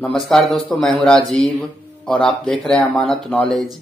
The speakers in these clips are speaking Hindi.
नमस्कार दोस्तों, मैं हूँ राजीव और आप देख रहे हैं अमानत नॉलेज।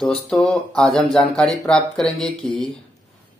दोस्तों, आज हम जानकारी प्राप्त करेंगे कि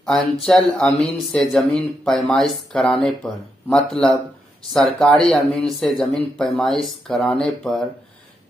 अंचल अमीन से ज़मीन पैमाइश कराने पर मतलब सरकारी अमीन से ज़मीन पैमाइश कराने पर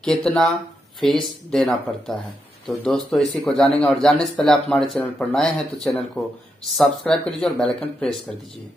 कितना फ़ीस देना पड़ता है। तो दोस्तों, इसी को जानेंगे और जानने से पहले आप हमारे चैनल पर नए हैं तो चैनल को सब्सक्राइब कर लीजिए और बेल आइकन प्रेस कर दीजिए,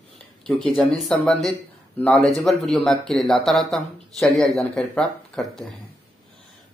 क्योंकि ज़मीन संबंधित नॉलेजेबल वीडियो मैं आपके लिए लाता रहता हूँ। चलिए एक जानकारी प्राप्त करते हैं।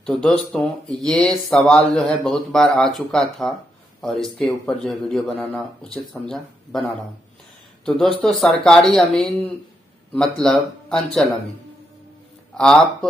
तो दोस्तों, ये सवाल जो है बहुत बार आ चुका था और इसके ऊपर जो है वीडियो बनाना उचित समझा बना रहा हूँ। तो दोस्तों, सरकारी अमीन मतलब अंचल अमीन। आप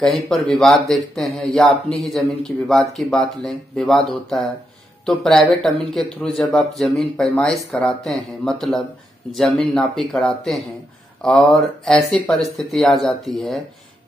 कहीं पर विवाद देखते हैं या अपनी ही ज़मीन की विवाद की बात लें, विवाद होता है तो प्राइवेट अमीन के थ्रू जब आप ज़मीन पैमाइश कराते हैं मतलब ज़मीन नापी कराते हैं और ऐसी परिस्थिति आ जाती है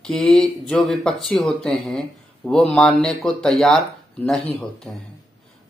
कि जो विपक्षी होते हैं, वो मानने को तैयार नहीं होते हैं।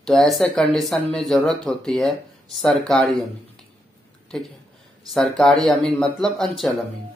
तो ऐसे कंडीशन में ज़रूरत होती है सरकारी अमीन की। ठीक है? सरकारी अमीन मतलब अंचल अमीन।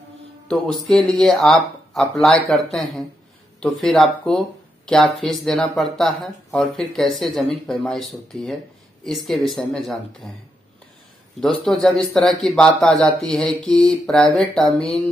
तो उसके लिए आप अप्लाई करते हैं तो फिर आपको क्या फ़ीस देना पड़ता है और फिर कैसे ज़मीन पैमाइश होती है, इसके विषय में जानते हैं। दोस्तों, जब इस तरह की बात आ जाती है कि प्राइवेट अमीन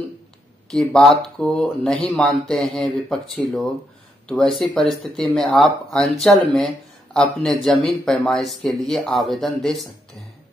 की बात को नहीं मानते हैं विपक्षी लोग तो वैसी परिस्थिति में आप अंचल में अपने ज़मीन पैमाइश के लिए आवेदन दे सकते हैं।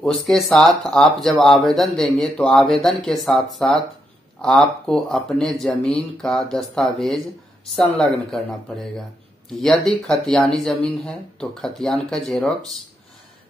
उसके साथ आप जब आवेदन देंगे तो आवेदन के साथ साथ आपको अपने ज़मीन का दस्तावेज़ संलग्न करना पड़ेगा। यदि खतियानी ज़मीन है तो खतियान का जेरोक्स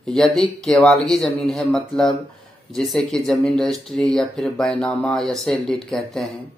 यदि केवालगी ज़मीन है मतलब जिसे कि ज़मीन रजिस्ट्री या फिर बैनामा या सेल डीट कहते हैं,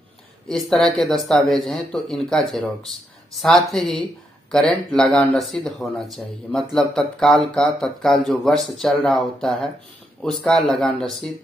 इस तरह के दस्तावेज़ हैं तो इनका जेरोक्स साथ ही करंट लगान रसीद होना चाहिए। मतलब तत्काल का, तत्काल जो वर्ष चल रहा होता है, उसका लगान रसीद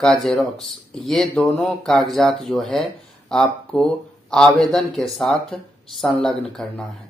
का जेरोक्स ये दोनों कागजात जो है, आपको आवेदन के साथ संलग्न करना है।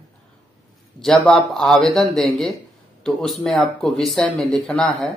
जब आप आवेदन देंगे तो उसमें आपको विषय में लिखना है,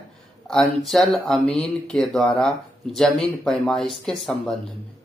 अंचल अमीन के द्वारा ज़मीन पैमाइश के संबंध में।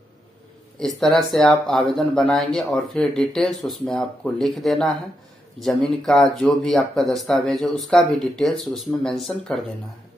इस तरह से आप आवेदन बनाएँगे और फिर डिटेल्स उसमें आपको लिख देना है। ज़मीन का जो भी आपका दस्तावेज़ है, उसका भी डिटेल्स उसमें मेंशन कर देना है।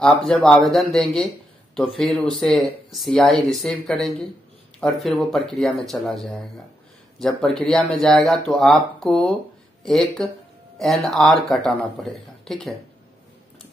आप जब आवेदन देंगे तो फिर उसे सीआई रिसीव करेंगे और फिर वो प्रक्रिया में चला जाएगा। जब प्रक्रिया में जाएगा तो आपको एक एनआर कटाना पड़ेगा, ठीक है?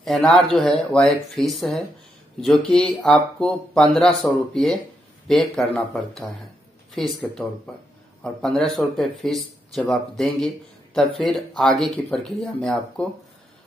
एन आर जो है, वह एक फ़ीस है, जो कि आपको पंद्रह सौ रुपये पे करना पड़ता है, फ़ीस के तौर पर। और पंद्रह सौ रुपये फ़ीस जब आप देंगे, तब फिर आगे की प्रक्रिया में आपको,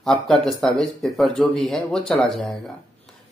आपका दस्तावेज़, पेपर जो भी है, वो चला जाएगा।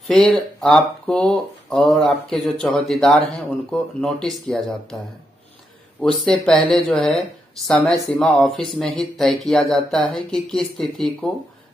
फिर आपको और आपके जो चौहदीदार हैं, उनको नोटिस किया जाता है। उससे पहले जो है समय सीमा ऑफ़िस में ही तय किया जाता है कि किस तिथि को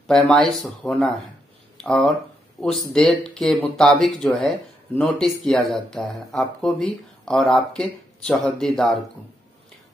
पैमाइश होना है और उस डेट के मुताबिक जो है नोटिस किया जाता है आपको भी और आपके चौहदीदार को।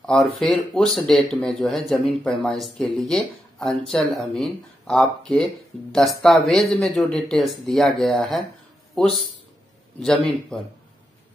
और फिर उस डेट में जो है ज़मीन पैमाइश के लिए अंचल अमीन आपके दस्तावेज़ में जो डिटेल्स दिया गया है उस ज़मीन पर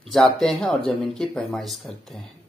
जाते हैं और ज़मीन की पैमाइश करते हैं।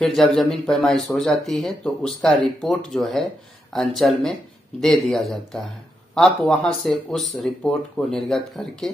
फिर जब ज़मीन पैमाइश हो जाती है तो उसका रिपोर्ट जो है, अंचल में दे दिया जाता है। आप वहाँ से उस रिपोर्ट को निर्गत करके,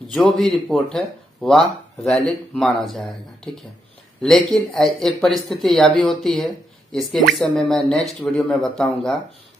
जो भी रिपोर्ट है, वह वैलिड माना जाएगा, ठीक है? लेकिन एक परिस्थिति यह भी होती है, इसके विषय में मैं नेक्स्ट वीडियो में बताऊँगा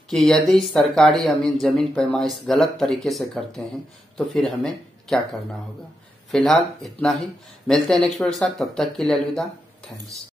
कि यदि सरकारी अमीन ज़मीन पैमाइश गलत तरीके से करते हैं तो फिर हमें क्या करना होगा? फ़िलहाल इतना ही। मिलते हैं नेक्स्ट वीडियो के साथ, तब तक के लिए अलविदा। थैंक्स